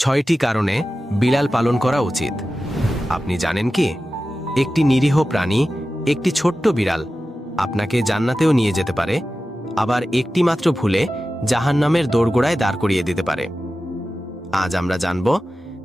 ছয়টি কারণে বিড়াল পালন করা উচিত। আপনি জানেন কি? একটি নিরীহ প্রাণী, একটি ছোট্ট বিড়াল আপনাকে জান্নাতেও নিয়ে যেতে পারে, আবার একটি মাত্র ভুলে জাহান্নামের দোরগোড়ায় দাঁড় করিয়ে দিতে পারে। আজ আমরা জানব,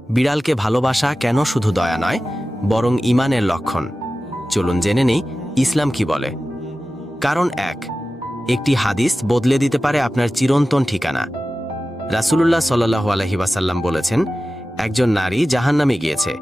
বিড়ালকে ভালোবাসা কেন শুধু দয়া নয়, বরং ইমানের লক্ষণ। চলুন জেনে নেই ইসলাম কি বলে। কারণ এক, একটি হাদিস বদলে দিতে পারে আপনার চিরন্তন ঠিকানা। রাসুলুল্লাহ সাল্লাহ আলহি ওয়াসাল্লাম বলেছেন, একজন নারী জাহান্নামে গিয়েছে,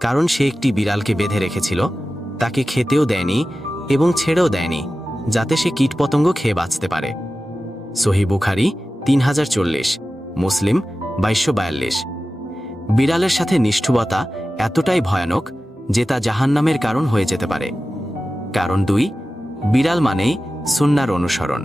কারণ সে একটি বিড়ালকে বেঁধে রেখেছিল, তাকে খেতেও দেয়নি এবং ছেড়েও দেয়নি, যাতে সে কীটপতঙ্গ খেয়ে বাঁচতে পারে। সহি বুখারি তিন হাজার চল্লিশ, মুসলিম বাইশশো বায়াল্লিশ। বিড়ালের সাথে নিষ্ঠুবতা এতটাই ভয়ানক যে তা জাহান্নামের কারণ হয়ে যেতে পারে। কারণ দুই, বিড়াল মানেই সুন্নার অনুসরণ।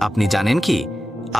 আপনি জানেন কি?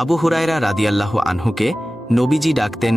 আবু হুরায়রা রাদিয়াল্লাহু আনহুকে নবীজি ডাকতেন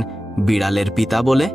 বিড়ালের পিতা বলে,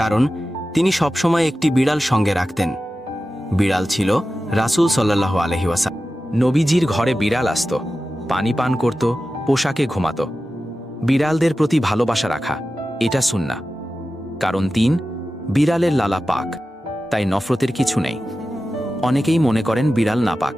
কারণ তিনি সবসময় একটি বিড়াল সঙ্গে রাখতেন। বিড়াল ছিল রাসূল সাল্লাহ আলহিওয়াসা নবীজির ঘরে বিড়াল আসত, পানি পান করত, পোশাকে ঘুমাত। বিড়ালদের প্রতি ভালোবাসা রাখা, এটা সুন্না কারণ তিন, বিড়ালের লালা পাক, তাই নফরতের কিছু নেই। অনেকেই মনে করেন বিড়াল না পাক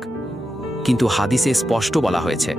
কিন্তু হাদিসে স্পষ্ট বলা হয়েছে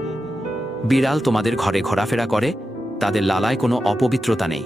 বিড়াল তোমাদের ঘরে ঘোরাফেরা করে, তাদের লালায় কোনো অপবিত্রতা নেই।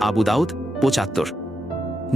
আবু দাউদ, পঁচাত্তর।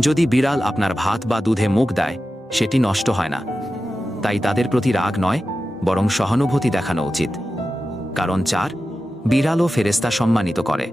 যদি বিড়াল আপনার ভাত বা দুধে মুখ দেয়, সেটি নষ্ট হয় না। তাই তাদের প্রতি রাগ নয়, বরং সহানুভূতি দেখানো উচিত। কারণ চার, বিড়ালও ফেরেস্তা সম্মানিত করে।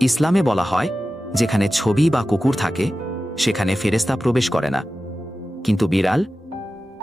ইসলামে বলা হয়, যেখানে ছবি বা কুকুর থাকে, সেখানে ফেরেস্তা প্রবেশ করে না। কিন্তু বিড়াল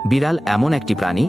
বিড়াল এমন একটি প্রাণী,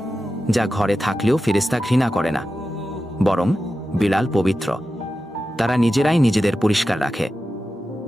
যা ঘরে থাকলেও ফেরেস্তা ঘৃণা করে না। বরং বিড়াল পবিত্র। তারা নিজেরাই নিজেদের পরিষ্কার রাখে।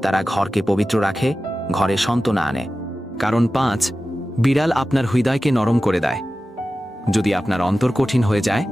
তারা ঘরকে পবিত্র রাখে, ঘরে সন্তনা আনে। কারণ পাঁচ বিড়াল আপনার হৃদয়কে নরম করে দেয়। যদি আপনার অন্তর কঠিন হয়ে যায়,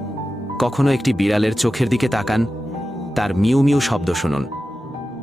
কখনো একটি বিড়ালের চোখের দিকে তাকান, তার মিউ মিউ শব্দ শুনুন।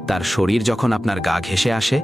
তার শরীর যখন আপনার গা ঘেসে আসে,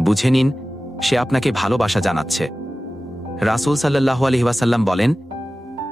বুঝে নিন, সে আপনাকে ভালোবাসা জানাচ্ছে। রাসূল সাল্লাহ আলহিবাসাল্লাম বলেন,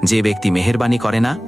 যে ব্যক্তি মেহেরবানি করে না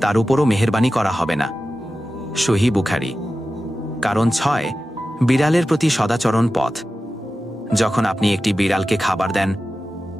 তার উপরও মেহেরবানি করা হবে না। সহি বুখারি। কারণ ছয়, বিড়ালের প্রতি সদাচরণ পথ। যখন আপনি একটি বিড়ালকে খাবার দেন,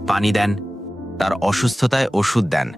পানি দেন, তার অসুস্থতায় ওষুধ দেন,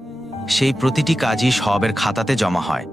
সেই প্রতিটি কাজই সবের খাতাতে জমা হয়।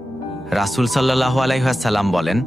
রাসূল সাল্লাহ আলাইসাল্লাম বলেন,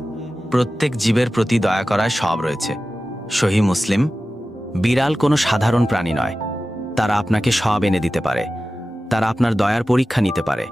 প্রত্যেক জীবের প্রতি দয়া করায় সব রয়েছে। সহি মুসলিম, বিড়াল কোনো সাধারণ প্রাণী নয়। তারা আপনাকে সব এনে দিতে পারে। তারা আপনার দয়ার পরীক্ষা নিতে পারে।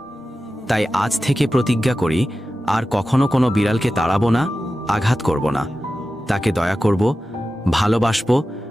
তাই আজ থেকে প্রতিজ্ঞা করি, আর কখনো কোনো বিড়ালকে তাড়াবো না, আঘাত করব না। তাকে দয়া করব, ভালোবাসব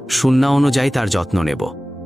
শূন্য অনুযায়ী তার যত্ন নেব।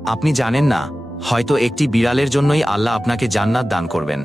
আপনি জানেন না, হয়তো একটি বিড়ালের জন্যই আল্লাহ আপনাকে জান্নাত দান করবেন।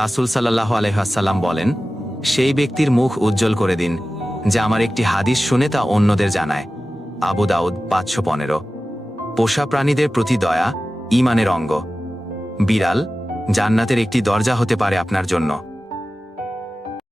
রাসূল সাল্লাহ আলহাসাল্লাম বলেন, সেই ব্যক্তির মুখ উজ্জ্বল করে দিন, যা আমার একটি হাদিস শুনে তা অন্যদের জানায়। আবু দাউদ, পাঁচশো পনেরো। পোষা প্রাণীদের প্রতি দয়া, ইমানের অঙ্গ। বিড়াল জান্নাতের একটি দরজা হতে পারে আপনার জন্য।